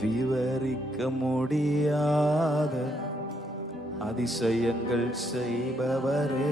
விவரிக்க முடியாத அதிசயங்கள் செய்பவரே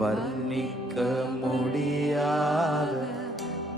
வர்ணிக்க முடியாத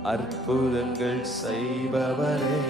அற்புதங்கள் செய்பவரே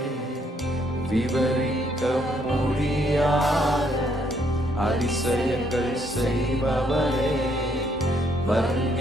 விவரிக்க முடியாத அதிசயங்கள் செய்பவரே வர்ணி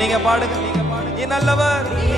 நீங்க பாடுங்க. நீங்க பாடுங்க. நீ நல்லவர். நீ